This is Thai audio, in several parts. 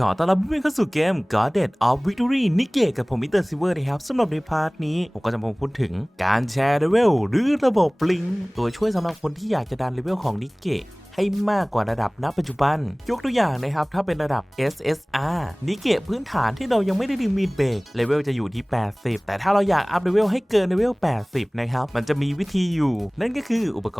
ขอต้อนรับเพื่อนเข้าสู่เกม Guardian of Victory นิเกะกับผมมิสเตอร์ซิเวอร์นะครับสำหรับในพาร์ทนี้ ผมก็จะมาพูดถึงการแชร์เลเวลหรือระบบลิงตัวช่วยสำหรับคนที่อยากจะดันเลเวลของนิเกะ ให้มากกว่าระดับณปัจจุบัน ยกตัวอย่างนะครับ ถ้าเป็นระดับ SSR นิเกะพื้นฐานที่เรายังไม่ได้ดึงมีดเบรกเลเวลจะอยู่ที่ 80 แต่ถ้าเราอยากอัพเลเวลให้เกินเลเวล 80 นะครับ มันจะมีวิธีอยู่ นั่นก็คืออุปก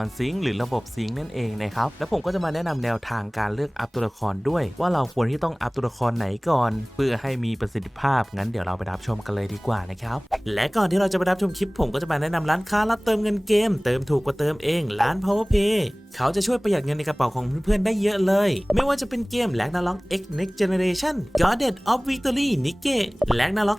รณ์ซิงค์หรือระบบซิงค์นั่นเองนะครับ แล้วผมก็จะมาแนะนำแนวทางการเลือกอัพตัวละครด้วย ว่าเราควรที่ต้องอัพตัวละครไหนก่อน เพื่อให้มีประสิทธิภาพ งั้นเดี๋ยวเราไปรับชมกันเลยดีกว่านะครับ และก่อนที่เราจะไปรับชมคลิปผมก็จะมาแนะนำร้านค้ารับเติมเงินเกม เติมถูกกว่าเติมเอง ร้าน PowerPay เขาจะช่วยประหยัดเงินในกระเป๋าของเพื่อนๆได้เยอะเลย ไม่ว่าจะเป็นเกม l a g n a r o k X Next Generation Guardian of Victory n i k e l a g n a r o k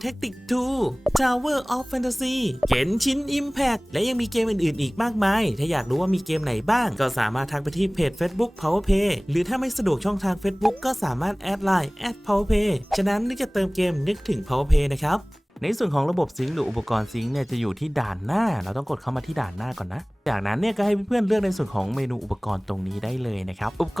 Tactics 2 Tower of Fantasy Genshin Impact และยังมีเกมอื่นๆอีกมากมาย ถ้าอยากรู้ว่ามีเกมไหนบ้าง ก็สามารถทักไปที่เพจ Facebook PowerPay หรือถ้าไม่สะดวกช่องทาง Facebook ก็สามารถแอดไลน์แอด PowerPay ฉะนั้นนึกจะเติมเกมนึกถึง PowerPay นะครับในส่วนของระบบซิงค์หรืออุปกรณ์ซิงค์เนี่ยจะอยู่ที่ด่านหน้า เราต้องกดเข้ามาที่ด่านหน้าก่อนนะ จากนั้นเนี่ยก็ให้เพื่อนๆเลือกในส่วนของเมนูอุปกรณ์ตรงนี้ได้เลยนะครับ อุปก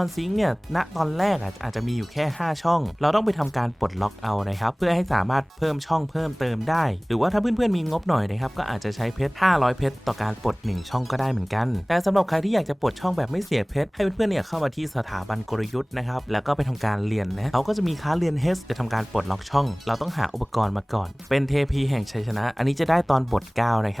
รณ์ซิงค์เนี่ยณตอนแรกอาจจะมีอยู่แค่ 5 ช่อง เราต้องไปทำการปลดล็อกเอานะครับ เพื่อให้สามารถเพิ่มช่องเพิ่มเติมได้ หรือว่าถ้าเพื่อนๆมีงบหน่อยนะครับก็อาจจะใช้เพชร 500 เพชรต่อการปลด 1 ช่องก็ได้เหมือนกัน แต่สำหรับใครที่อยากจะปลดช่องแบบไม่เสียเพชรให้เพื่อนๆเนี่ยเข้ามาที่สถาบันกลยุทธ์นะครับแล้วก็ไปทำการเรียนนะเขาก็จะมีค้าเรียนเฮสจะทำการปลดล็อกช่อง เราต้องหาอุปกรณ์มาก่อน เป็นเทพีแห่งชัยชนะ อันนี้จะได้ตอนบท9นะค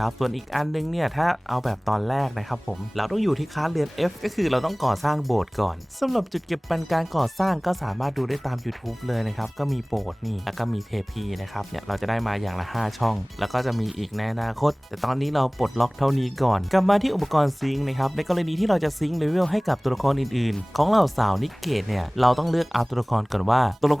รับส่วนอีกอันนึงเนี่ยถ้าเอาแบบตอนแรกนะครับผม เราต้องอยู่ที่ค้าเรียน F ก็คือเราต้องก่อสร้างโบสถ์ก่อนสำหรับจุดเก็บปันการก่อสร้างก็สามารถดูได้ตาม YouTube เลยนะครับ ก็มีโบสถ์นี่ แล้วก็มีเทพีนะครับ เนี่ย เราจะได้มาอย่างละ 5 ช่อง แล้วก็จะมีอีกในอนาคต แต่ตอนนี้เราปลดล็อกเท่านี้ก่อน กลับมาที่อุปกรณ์ซิงค์นะครับ ในกรณีที่เราจะซิงค์เลเวลให้กับตัวละครอื่นๆ ของเราสาวนิเกตเนี่ย เราต้องเลือกเอาตัวละครก่อนว่า ตัวละ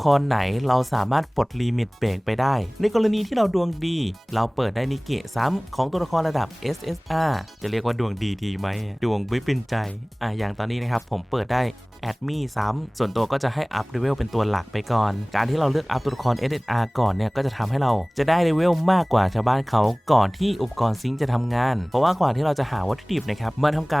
ครไหนเราสามารถปลดลิมิตเบรกไปได้ ในกรณีที่เราดวงดี เราเปิดได้นิเกะซ้ำของตัวละครระดับ SSR จะเรียกว่าดวงดีดีไหมดวงไม่เป็นใจอะอย่างตอนนี้นะครับผมเปิดได้แอดมี่ซ้ำส่วนตัวก็จะให้อัพเลเวลเป็นตัวหลักไปก่อน การที่เราเลือกอัพตัวละคร SSR ก่อนเนี่ยก็จะทำให้เราจะได้เลเวลมากกว่าชาวบ้านเขาก่อนที่อุปกรณ์ซิงค์จะทำงาน เพราะว่ากว่าที่เราจะหาวัตถุดิบนะครับมาทำกา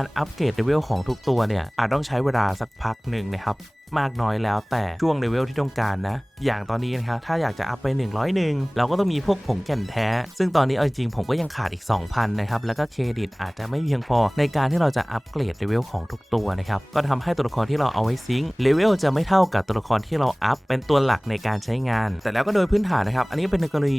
รอัปเกรดเลเวลของทุกตัวเนี่ยอาจต้องใช้เวลาสักพักหนึ่งนะครับ มากน้อยแล้วแต่ช่วงเลเวลที่ต้องการนะ อย่างตอนนี้นะครับถ้าอยากจะอัพไป 101 เราก็ต้องมีพวกผงแก่นแท้ ซึ่งตอนนี้เอาจริงๆผมก็ยังขาดอีก 2,000 นะครับ แล้วก็เครดิตอาจจะไม่เพียงพอในการที่เราจะอัปเกรดเลเวลของทุกตัวนะครับ ก็ทำให้ตัวละครที่เราเอาไว้ซิงค์เลเวลจะไม่เท่ากับตัวละครที่เราอัพเป็นตัวหลักในการใช้งาน แต่แล้วก็โดยพื้นฐานนะครับ อันนี้เป็นในกรณี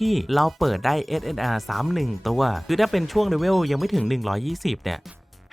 ที่เราเปิดได้ SNR 31 ตัว คือถ้าเป็นช่วงเลเวลยังไม่ถึง 120 เนี่ย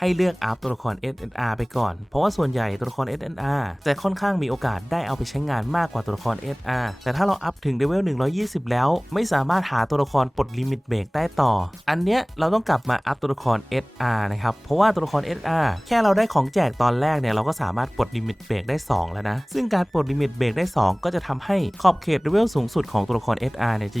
ให้เลือกอัพตัวละคร SNR ไปก่อน เพราะว่าส่วนใหญ่ตัวละคร SNR จะค่อนข้างมีโอกาสได้เอาไปใช้งานมากกว่าตัวละคร SR แต่ถ้าเราอัพถึงเลเวล120 แล้ว ไม่สามารถหาตัวละครปลดลิมิตเบรกได้ต่อ อันเนี้ยเราต้องกลับมาอัพตัวละคร SR นะครับ เพราะว่าตัวละคร SR แค่เราได้ของแจกตอนแรกเนี่ยเราก็สามารถปลดลิมิตเบรกได้ 2 แล้วนะ ซึ่งการปลดลิมิตเบรกได้ 2 ก็จะทำให้ขอบเขตเลเวลสูงสุดของตัวละคร SR เนี่ยจะ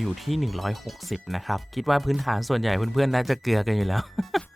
อยู่ที่ 160 นะครับ คิดว่าพื้นฐานส่วนใหญ่เพื่อนๆน่าจะเกลือกันอยู่แล้ว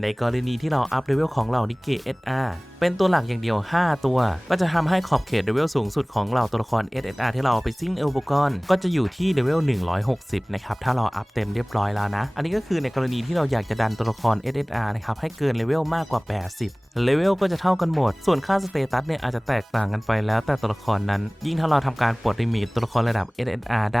ในกรณีที่เราอัพเลเวลของเหล่านิเกะ SR เป็นตัวหลักอย่างเดียว 5 ตัว ก็จะทำให้ขอบเขตเลเวลสูงสุดของเราตัวละคร SSR ที่เราไปซิ่งอุปกรณ์ก็จะอยู่ที่เลเวล160 นะครับ ถ้าเราอัพเต็มเรียบร้อยแล้วนะ อันนี้ก็คือในกรณีที่เราอยากจะดันตัวละคร SSR นะครับ ให้เกินเลเวลมากกว่า 80 เลเวลก็จะเท่ากันหมด ส่วนค่าสเตตัสเนี่ยอาจจะแตกต่างกันไปแล้วแต่ตัวละครนั้น ยิ่งถ้าเราทำการปลดลิมิตตัวละครระดับ SSR ไ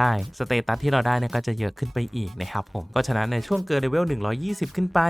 ด้สเตตัสที่เราได้เนี่ยก็จะเยอะขึ้นไปอีกนะครับผมก็ฉะนั้นในช่วงเกินเลเวล120 ขึ้นไป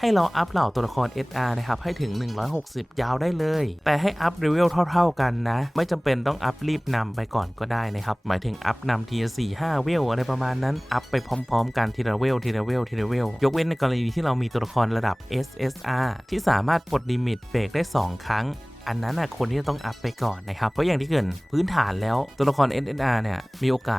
ให้เราอัพเหล่าตัวละคร SR นะครับให้ถึง 160 ยาวได้เลย แต่ให้อัพเลเวลเท่า ๆกันนะ ไม่จำเป็นต้องอัพรีบนำไปก่อนก็ได้นะครับ หมายถึงอัพนำทีละ4 5เวลอะไรประมาณนั้น อัพไปพร้อม ๆ กันทีละเวลทีละเวลทีละเวลยกเว้นในกรณีที่เรามีตัวละครระดับ SSR ที่สามารถปลดลิมิตเบรกได้ 2 ครั้งอันนั้นนะคนที่จะต้องอัพไปก่อนนะครับ เพราะอย่างที่เกินพื้นฐานแล้วตัวละคร SNR เนี่ย มีโอกา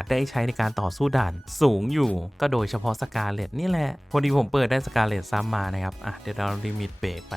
สได้ใช้ในการต่อสู้ด่าน สูงอยู่ ก็โดยเฉพาะสกาเลตนี่แหละ พอดีผมเปิดได้สกาเลตซ้ำมานะครับ อะ เดี๋ยวเราลิมิตเบรกไป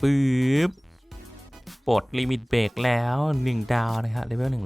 ปึ๊บ ปลดลิมิตเบรกแล้ว 1 ดาวนะครับเลเวล120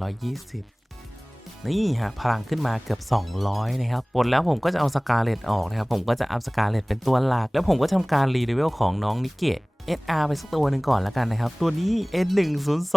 นี่ฮะพลังขึ้นมาเกือบ 200 นะครับปลดแล้วผมก็จะเอาสกาเลตออกนะครับ ผมก็จะอัพสกาเลตเป็นตัวหลัก แล้วผมก็ทำการรีเลเวลของน้องนิเกะ SR ไปสักตัวหนึ่งก่อนแล้วกันนะครับ ตัวนี้ N102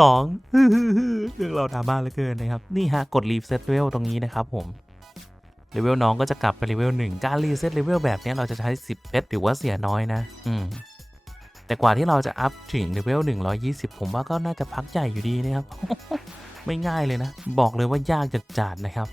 เรื่องเราดราม่าเหลือเกินนะครับ นี่ฮะ กดรีเซ็ตเลเวลตรงนี้นะครับผมเลเวลน้องก็จะกลับไปเลเวลหนึ่งการรีเซ็ตเลเวลแบบนี้เราจะใช้ 10เพชรถือว่าเสียน้อยนะ อืม แต่กว่าที่เราจะอัพถึงเลเวล120 ผมว่าก็น่าจะพักใหญ่อยู่ดีนะครับ ไม่ง่ายเลยนะ บอกเลยว่ายากจัดจาดนะครับ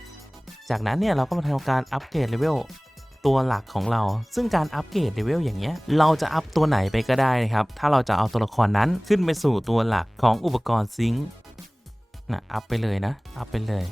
จากนั้นเนี่ยเราก็มาทำการอัปเกรดเลเวลตัวหลักของเรา ซึ่งการอัปเกรดเลเวลอย่างเงี้ย เราจะอัพตัวไหนไปก็ได้นะครับ ถ้าเราจะเอาตัวละครนั้นขึ้นไปสู่ตัวหลักของอุปกรณ์ซิงค์นะอัพไปเลยนะ อัพไปเลย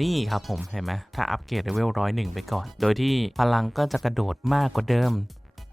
นี่ครับผมเห็นไหมถ้าอัปเกรดเลเวลร้อยหนึ่งไปก่อน โดยที่พลังก็จะกระโดดมากกว่าเดิม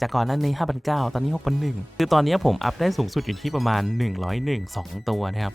จากก่อนหนั้นใน5,900ตอนนี้6,100คือตอนนี้ผมอัพได้สูงสุดอยู่ที่ประมาณ 101 2 ตัวนะครับ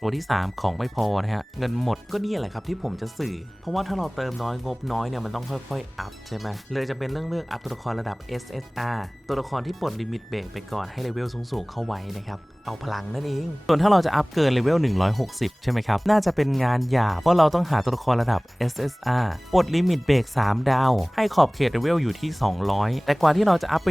ตัวที่ 3 ของไม่พอนะฮะ เงินหมดก็นี่แหละครับที่ผมจะสื่อ เพราะว่าถ้าเราเติมน้อยงบน้อยเนี่ยมันต้องค่อยๆ อัพใช่ไหมเลยจะเป็นเรื่องเลือกอัพตัวละครระดับ SSR ตัวละครที่ปลดลิมิตเบรกไปก่อนให้เลเวลสูงๆเข้าไว้นะครับ เอาพลังนั่นเอง ส่วนถ้าเราจะอัพเกินเลเวล 160 ใช่ไหมครับ น่าจะเป็นงานหยาบ เพราะเราต้องหาตัวละครระดับ SSR ปลดลิมิตเบรก3 ดาว ให้ขอบเขตเลเวลอยู่ที่ 200 แต่กว่าที่เราจะอัพไป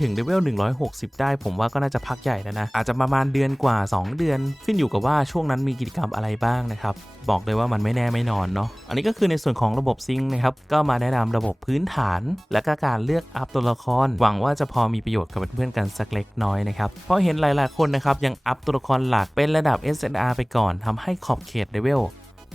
ถึงเลเวล 160 ได้ ผมว่าก็น่าจะพักใหญ่แล้วนะ อาจจะประมาณเดือนกว่า 2 เดือน ขึ้นอยู่กับว่าช่วงนั้นมีกิจกรรมอะไรบ้างนะครับ บอกเลยว่ามันไม่แน่ไม่นอนเนาะ อันนี้ก็คือในส่วนของระบบซิงค์นะครับ ก็มาแนะนำระบบพื้นฐาน และก็การเลือกอัพตัวละคร หวังว่าจะพอมีประโยชน์กับเพื่อนๆกันสักเล็กน้อยนะครับ เพราะเห็นหลายๆคนนะครับยังอัพตัวละครหลักเป็นระดับ SNR ไปก่อนทำให้ขอบเขตเลเวล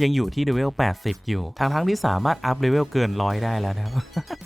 ยังอยู่ที่เลเวล 80 อยู่ ทางทั้งที่สามารถอัพเลเวลเกินร้อยได้แล้วนะครับ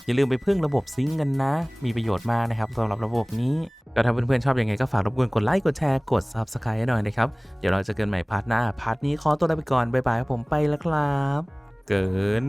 อย่าลืมไปพึ่งระบบซิงกันนะ มีประโยชน์มากนะครับสำหรับระบบนี้ ก็ถ้าเพื่อนๆชอบยังไงก็ฝากรบกวนกดไลค์ กดแชร์ กด Subscribe ให้หน่อยนะครับ เดี๋ยวเราจะเกันใหม่พาร์ทหน้า พาร์ทนี้ขอตัวลาไปก่อน บ๊ายบายผมไปแล้วครับ เกิน